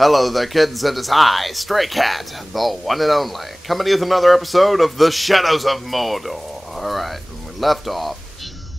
Hello there, kids. And It is I, Stray Cat, the one and only, coming with another episode of The Shadows of Mordor. Alright, when we left off,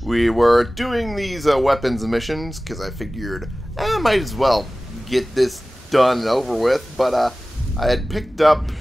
we were doing these uh, weapons missions, because I figured eh, I might as well get this done and over with, but uh, I had picked up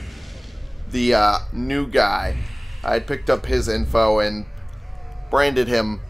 the uh, new guy. I had picked up his info and branded him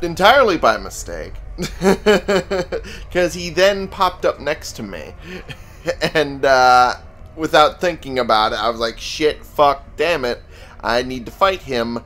entirely by mistake. Because he then popped up next to me. and uh, without thinking about it, I was like, shit, fuck, damn it. I need to fight him.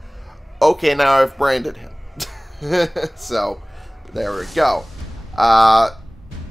Okay, now I've branded him. so, there we go. Uh,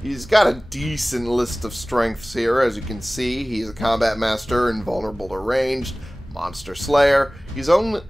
he's got a decent list of strengths here, as you can see. He's a combat master, invulnerable to ranged, monster slayer. He's only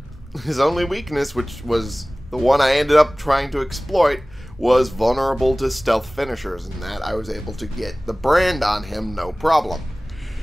his only weakness, which was the one I ended up trying to exploit, was vulnerable to stealth finishers, and that I was able to get the brand on him no problem.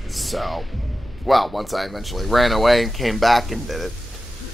So, well, once I eventually ran away and came back and did it.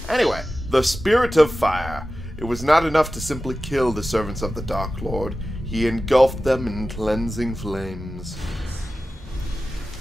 Anyway, the Spirit of Fire. It was not enough to simply kill the servants of the Dark Lord. He engulfed them in cleansing flames.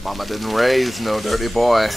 Mama didn't raise no dirty boy.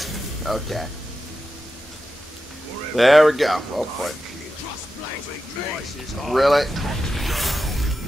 Okay. There we go. Oh boy. Really?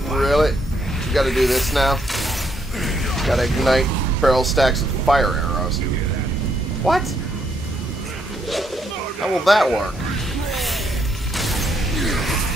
Really? You gotta do this now? Gotta ignite barrel stacks of fire arrows. What? How will that work?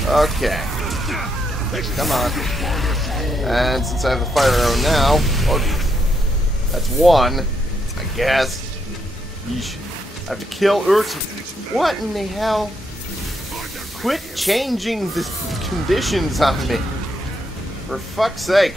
Okay. Come on. And since I have the fire arrow now, oh, that's one, I guess. Yeesh. I have to kill Urt. What in the hell? Quit changing the conditions on me. For fuck's sake.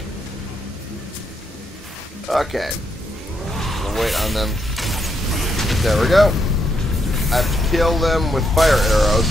Okay. We'll wait on them. There we go. I have to kill them with fire arrows.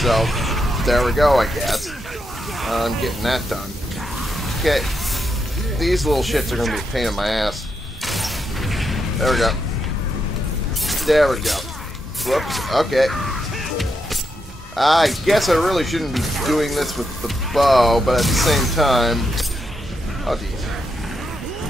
So, there we go, I guess. I'm getting that done. Okay. These little shits are going to be a pain in my ass. There we go. There we go. Whoops. Okay. I guess I really shouldn't be doing this with the bow, but at the same time... Oh, geez.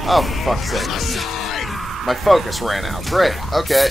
Oh, for fuck's sake. My focus ran out. Great. Okay.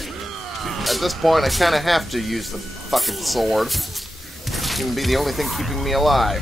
At this point, I kind of have to use the fucking sword. It can be the only thing keeping me alive.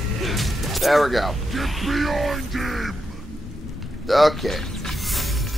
There we go. Get behind him! Okay.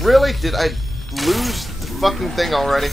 Really? Did I lose the fucking thing already?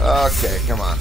Okay, come on.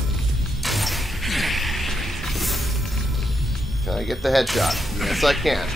Can I get the headshot? Yes, I can.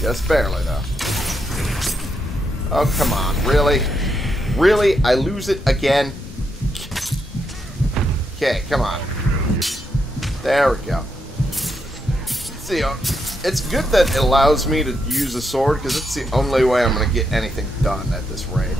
Just barely, though. Oh, come on. Really? Really? I lose it again? Okay, come on. There we go. See, uh, it's good that it allows me to use a sword, because it's the only way I'm going to get anything done at this rate.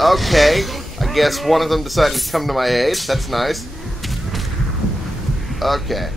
Okay, I guess one of them decided to come to my aid. That's nice. Okay.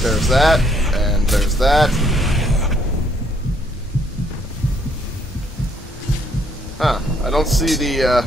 There's that, and there's that. Huh, I don't see the, uh,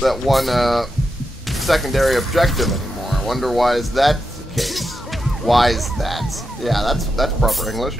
that one, uh, secondary objective anymore. I wonder why is that the case. Why is that? Yeah, that's, that's proper English.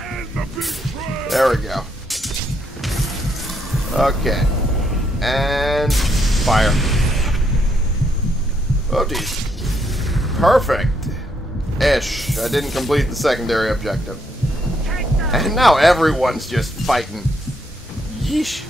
There we go. Okay. And fire. Oh, geez. Perfect. Ish. I didn't complete the secondary objective. And now everyone's just fighting. Yeesh.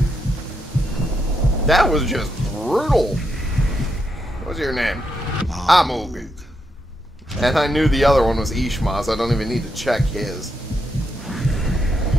That was just brutal. What's your name? Amug. And I knew the other one was Ishmaz. I don't even need to check his.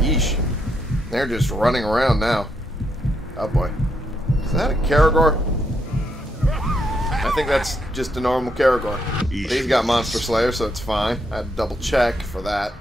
Yeesh. They're just running around now. Oh boy. Is that a Caragor? I think that's just a normal Caragor. He's got Monster Slayer, so it's fine. I had to double check for that.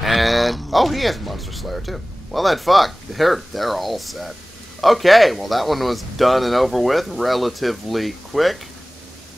And, oh, he has Monster Slayer too. Well then, fuck. They're, they're all set. Okay, well that one was done and over with relatively quick.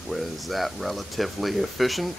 Was that relatively efficient?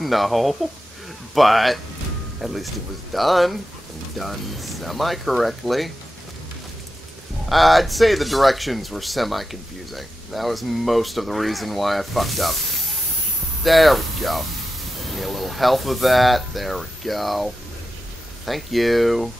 no. But, at least it was done. And done semi-correctly. I'd say the directions were semi-confusing. That was most of the reason why I fucked up. There we go. me a little health with that. There we go. Thank you.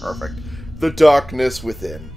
Perfect. The darkness within.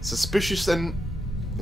Suspicious and...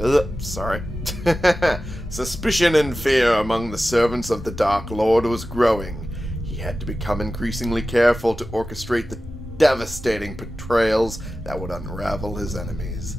Ugh, sorry. Suspicion and fear among the servants of the Dark Lord was growing. He had to become increasingly careful to orchestrate the devastating betrayals that would unravel his enemies.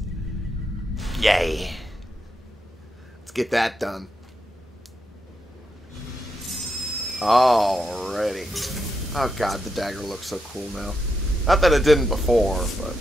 Yay. Let's get that done. Alrighty. Oh god, the dagger looks so cool now. Not that it didn't before, but...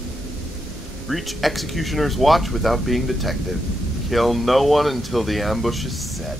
Reach Executioner's Watch without being detected. Kill no one until the ambush is set.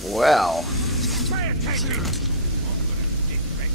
Hmm. Well...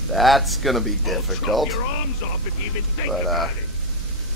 That's gonna be difficult. But, uh...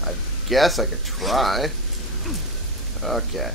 I guess I could try. Okay.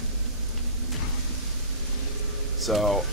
So,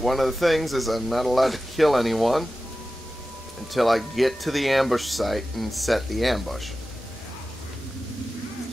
one of the things is I'm not allowed to kill anyone until I get to the ambush site and set the ambush.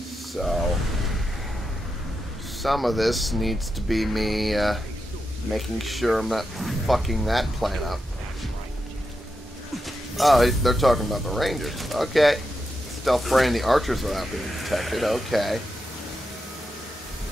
So, some of this needs to be me uh, making sure I'm not fucking that plan up. Oh, they're talking about the Rangers. Okay. Stealth spraying the archers without being detected. Okay.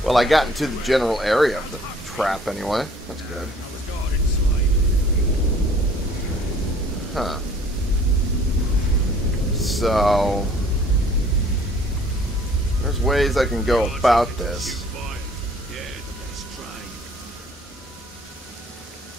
Well, I got into the general area of the trap anyway. That's good. Huh. So... There's ways I can go about this.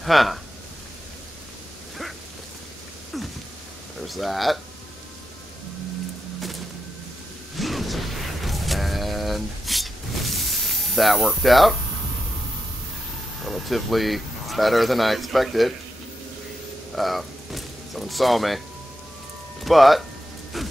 Huh. There's that. And that worked out. Relatively better than I expected. Uh, someone saw me. But, they're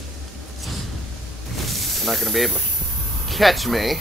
not going to be able to catch me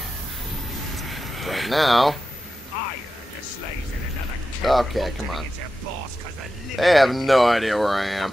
right now. Okay, come on. They have no idea where I am.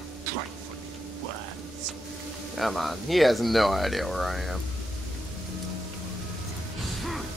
Come on, he has no idea where I am.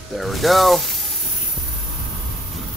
There we go.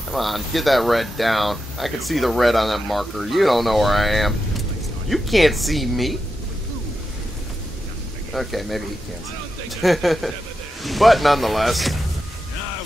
Come on, get that red down. I can see the red on that marker. You don't know where I am. You can't see me. Okay, maybe he can but nonetheless,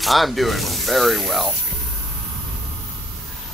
I'm doing very well.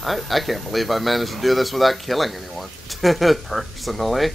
I, I can't believe I managed to do this without killing anyone. Personally.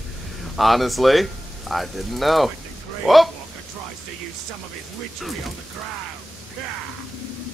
Honestly, I didn't know. Whoop!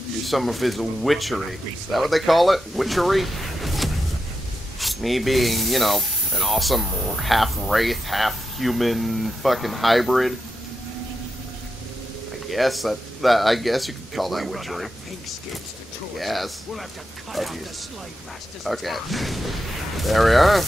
Use some of his witchery. Is that what they call it? Witchery? Me being, you know, an awesome half wraith, half human fucking hybrid. I guess that, that I guess you could call that witchery. Yes. Oh, okay. There we are.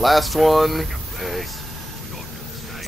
Last one is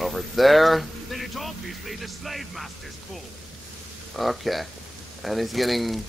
over there. Okay. And he's getting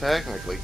technically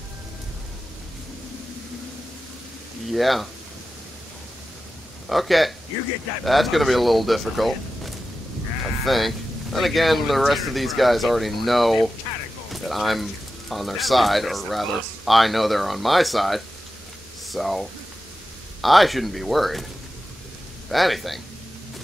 Yeah. Okay. That That's going to be a little difficult. I think. And again, the rest of these guys already know that I'm on their side, or rather, I know they're on my side. So, I shouldn't be worried. If anything,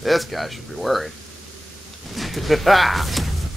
this guy should be worried.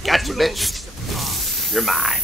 gotcha, bitch. You're mine.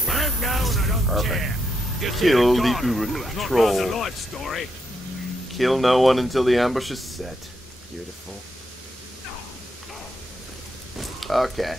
Perfect. Kill the Uruk troll. Kill no one until the ambush is set. Beautiful. Okay.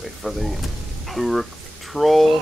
Wait for the Uruk troll.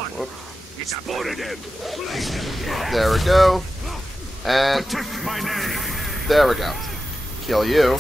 There we go. And there we go. Kill you.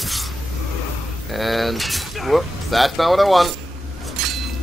And whoop, that's not what I want.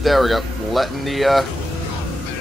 There we go. Letting the uh,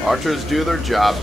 archers do their job.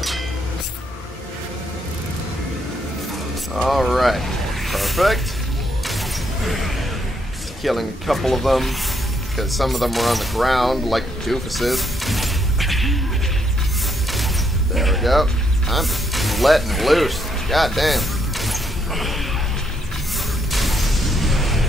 Alright. Perfect. Killing a couple of them. Because some of them were on the ground, like doofuses. There we go. I'm letting loose. God damn.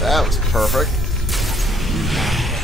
That was perfect.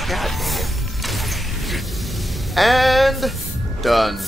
God damn. And done.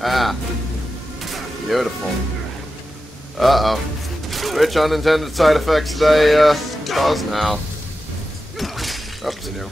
Ah. Beautiful. Uh-oh. Which unintended side effects did I uh, cause now? Oops, no.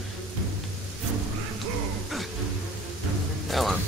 Come on.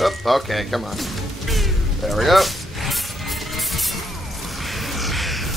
Oop, okay, come on. There we go.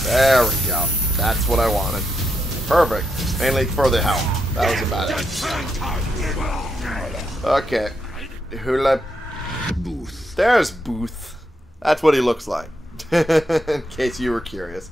There we go. That's what I wanted. Perfect. Mainly for the health. That was about it. Okay. Hula. Booth. There's Booth. That's what he looks like. In case you were curious.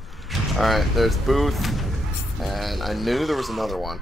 Alright, there's Booth. And I knew there was another one.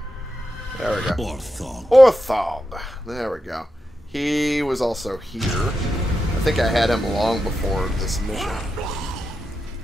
There we go. Orthog. Orthog. There we go. He was also here. I think I had him long before this mission.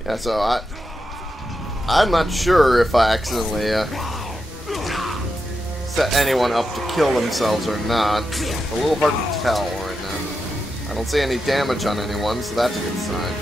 Yeah, so I... I'm not sure if I accidentally uh, set anyone up to kill themselves or not. A little hard to tell right now. I don't see any damage on anyone, so that's a good sign.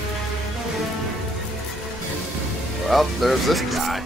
Well, there's this guy.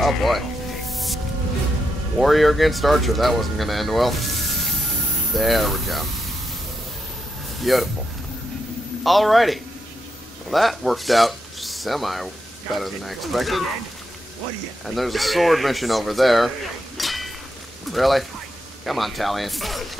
Oh boy. Warrior against Archer. That wasn't going to end well. There we go. Beautiful. Alrighty. Well, that worked out semi better than I expected. And there's a sword mission over there. Really? Come on, Talion.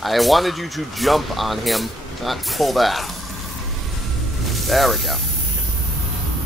I wanted you to jump on him, not pull that. There we go.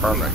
Perfect.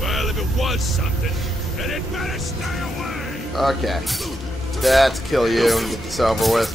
Well, if it was something, then it better stay away. Okay. Let's kill you and get this over with.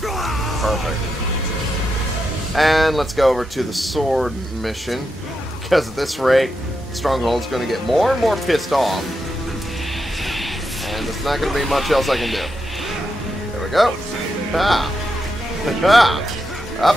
Perfect. And let's go over to the sword mission. Because at this rate, Stronghold's going to get more and more pissed off. And there's not going to be much else I can do. There we go. Ha! Ha! Up.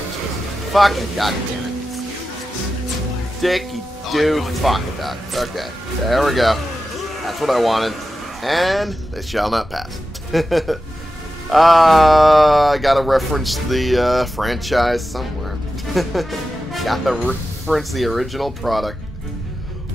Fucking goddamn it. Dicky do fucking duck. Okay. There we go. That's what I wanted. And they shall not pass. uh, I gotta reference the uh, franchise somewhere. gotta reference the original product.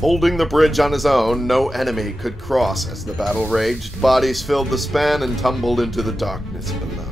Holding the bridge on his own, no enemy could cross. As the battle raged, bodies filled the span and tumbled into the darkness below.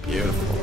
Beautiful.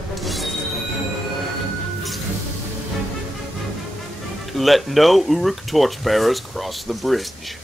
Let no Uruk torchbearers cross the bridge.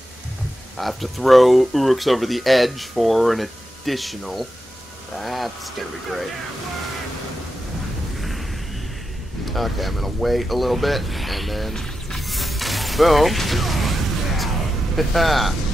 I have to throw Uruks over the edge for an additional. That's gonna be great. Okay, I'm gonna wait a little bit and then boom.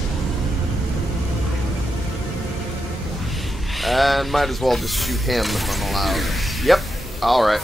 and might as well just shoot him if I'm allowed. Yep. All right.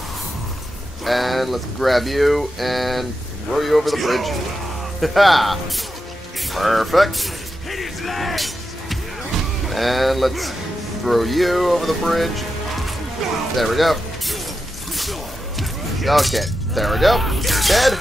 And let's grab you and throw you over the bridge. Perfect. And let's throw you over the bridge. There we go. Okay, there we go. Dead.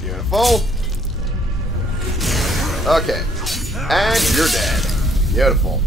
Beautiful. Okay. And you're dead. Beautiful.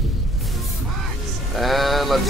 And let's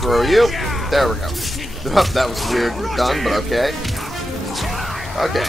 throw you. There we go. that was weird done, but okay. Okay.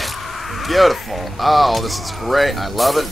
Beautiful. Oh, this is great. I love it.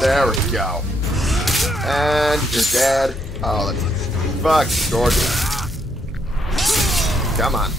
There we go. And you're dead. Oh, that's fucking gorgeous. Come on.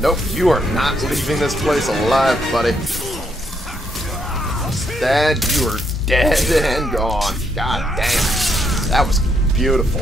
Nope, you are not leaving this place alive, buddy. Dad, you are dead and gone. God damn. That was beautiful.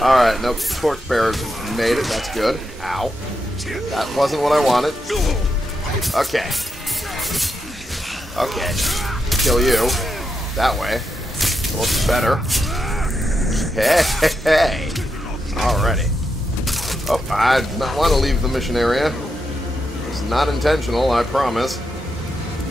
Alright, nope, torchbearers made it. That's good. Ow. That wasn't what I wanted. Okay. Okay. Kill you. That way. Looks better. Hey. Alrighty. Oh, I did not want to leave the mission area. It's not intentional, I promise.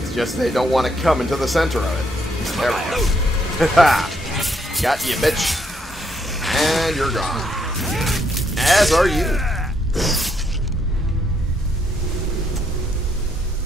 It's just they don't want to come into the center of it. There we go. Got you, bitch. And you're gone. As are you.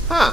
Huh.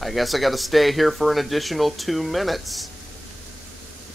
I guess I gotta stay here for an additional two minutes.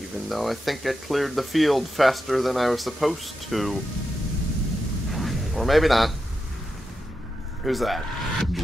Even though I think I cleared the field faster than I was supposed to. Or maybe not. Who's that?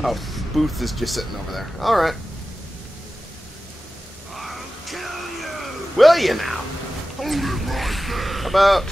Oh, Booth is just sitting over there. Alright. Will you now? How about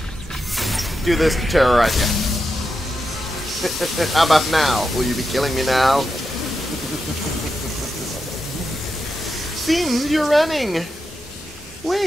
do this to terrorize you? How about now? Will you be killing me now? Seems you're running.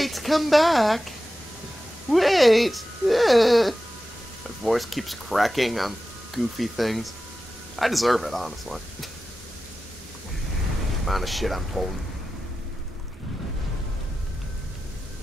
Wait, come back. Wait. My voice keeps cracking on goofy things. I deserve it, honestly. amount of shit I'm pulling.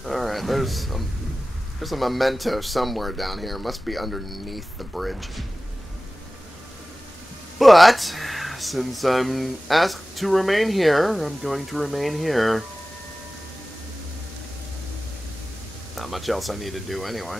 Alright, there's there's a memento somewhere down here. It must be underneath the bridge. But, since I'm asked to remain here, I'm going to remain here. Not much else I need to do anyway.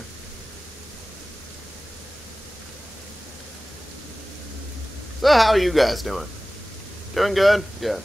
So how are you guys doing? Doing good? Good.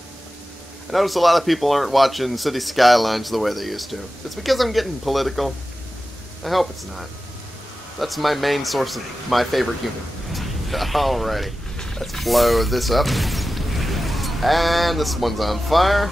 I notice a lot of people aren't watching City Skylines the way they used to. It's because I'm getting political. I hope it's not. That's my main source of my favorite human. Alrighty. Let's blow this up. And this one's on fire.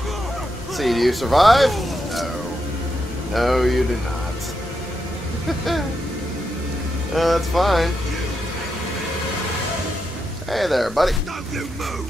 See, do you survive? No. No, you do not. uh, that's fine. Hey there, buddy.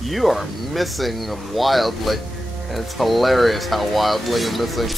You are missing wildly. And it's hilarious how wildly you're missing.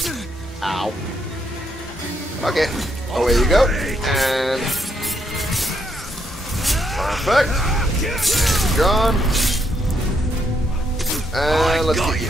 Ow. Okay. Away you go. And... Perfect. Gone. And let's get you.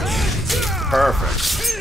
Perfect.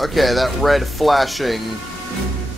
Okay, that red flashing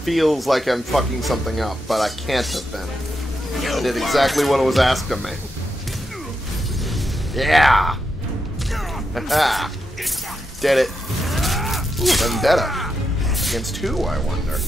feels like I'm fucking something up, but I can't have been. I did exactly what it was asked of me. Yeah! did it. Ooh, Vendetta. Against who, I wonder?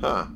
Huh.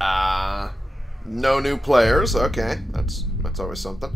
Uh, no new players. Okay, that's that's always something.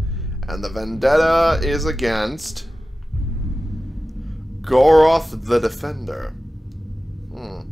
And the Vendetta is against... Goroth the Defender. Hmm.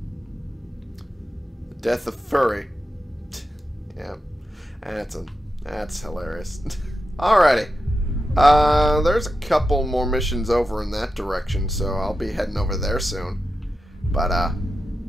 The Death of Fury. Yeah, that's a that's hilarious. Alrighty, uh, there's a couple more missions over in that direction, so I'll be heading over there soon. But uh,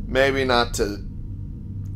maybe not to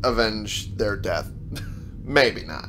avenge their death. maybe not.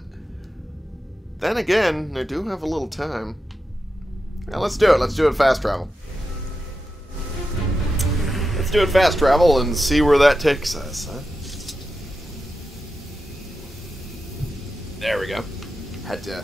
Then again, I do have a little time. Yeah, let's do it. Let's do it fast travel. Let's do it fast travel and see where that takes us. Huh? There we go. Had to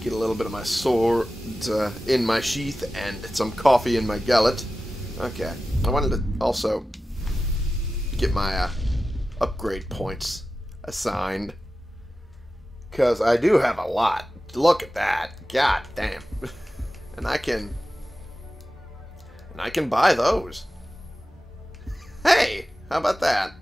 get a little bit of my sword uh, in my sheath and some coffee in my gullet. Okay. I wanted to also get my uh, upgrade points assigned. Because I do have a lot. Look at that. God damn. and I can... And I can buy those. Hey! How about that?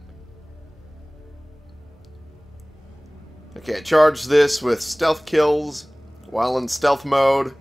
Okay, charge this with stealth kills while in stealth mode.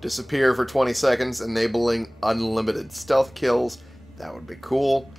Disappear for 20 seconds, enabling unlimited stealth kills. That would be cool.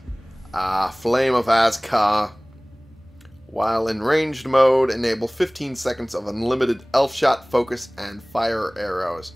Uh, Flame of Azkar. While in ranged mode, enable 15 seconds of unlimited elf shot, focus, and fire arrows.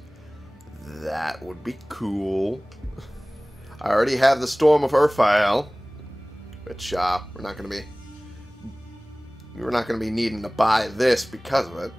That would be cool. I already have the Storm of Urfael, which uh, we're not going to be we're not going to be needing to buy this because of it.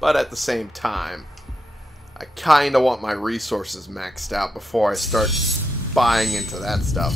But at the same time, I kind of want my resources maxed out before I start buying into that stuff.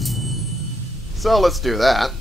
So let's do that.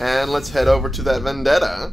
And let's head over to that Vendetta.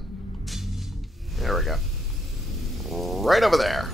There we go. Right over there.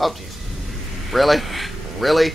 Oh, jeez. Really? Really?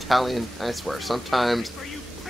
Talion, I swear, sometimes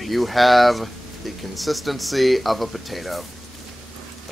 you have the consistency of a potato.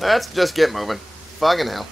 Let's just get moving. Fucking hell.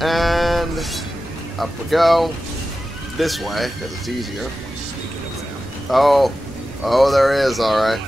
And up we go. This way, because it's easier. Oh, oh, there is, alright.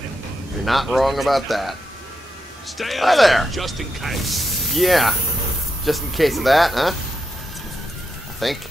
You're not wrong about that. Stay Hi there. Just in case. Yeah, just in case of that, huh? I think.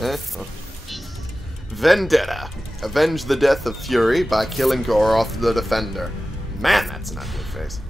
Eh? Oh. Vendetta. Avenge the death of Fury by killing Goroth the Defender. Man, that's an ugly face.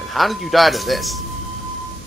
And how did you die to this?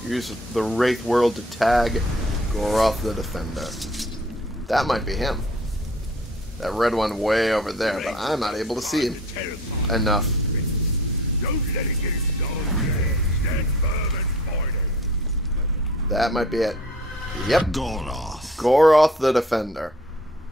Use the Wraith World to tag Goroth the Defender. That might be him. That red one way over there, but I'm not able to see him enough. That might be it. Yep, Goroth. Goroth the Defender.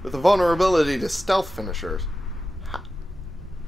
With a vulnerability to stealth finishers.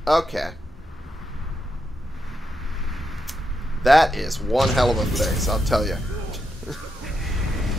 Okay. That is one hell of a face, I'll tell you.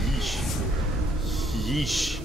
Yeesh. Yeesh.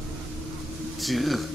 Ugh.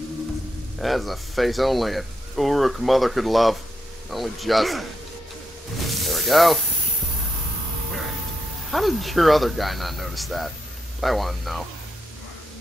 That's a face only a Uruk mother could love. Only just. There we go. How did your other guy not notice that? I want to know.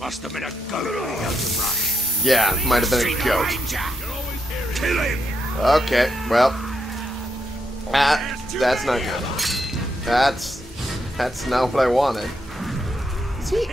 Must have been a goat on the brush. Yeah, might have been a goat. Kill him. Okay, well, that, that's not good. That's that's not what I wanted. Is he?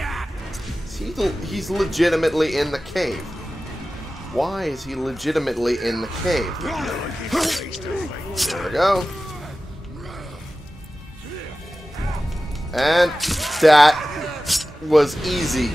Is he? He's legitimately in the cave. Why is he legitimately in the cave? There we go. And that was easy.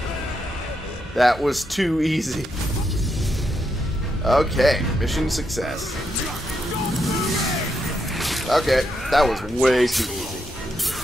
That was too easy. Okay, mission success. Okay, that was way too easy.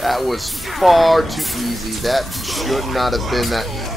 That was far too easy. That should not have been that easy.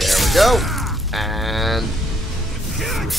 There we go. And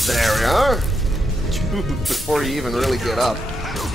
there we are. Before you even really get up.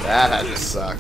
That had to suck.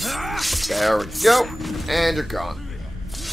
There we go. And you're gone.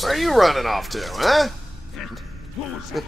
Where are you running off to, huh?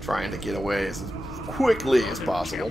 Trying to get away as quickly as possible.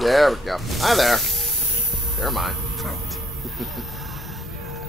There we go. Hi there. They're mine.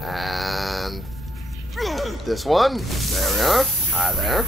and this one. There we are. Hi there.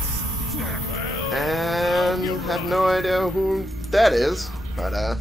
And have no idea who that is, but uh.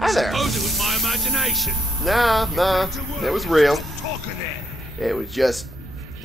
Hi there. Suppose it was my imagination. Nah, nah. It was real. Stop talking there. It was just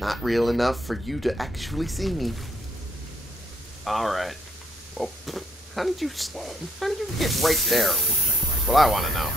not real enough for you to actually see me. All right. Well, how did you how did you get right there? That's what I want to know.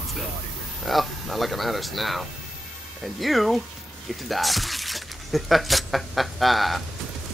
Well, not like it matters now. And you get to die.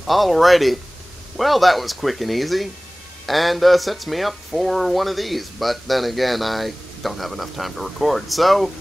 Alrighty. Well, that was quick and easy, and uh, sets me up for one of these. But then again, I don't have enough time to record, so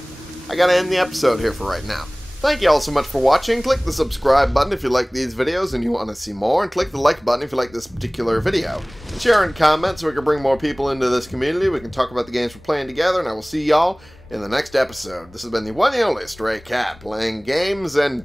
I gotta end the episode here for right now. Thank you all so much for watching. Click the subscribe button if you like these videos and you want to see more, and click the like button if you like this particular video. Share and comment so we can bring more people into this community. We can talk about the games we're playing together, and I will see y'all in the next episode. This has been the one and only Stray Cat playing games and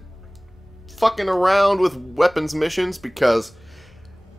fucking around with weapons missions because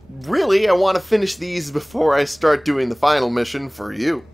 really I want to finish these before I start doing the final mission for you.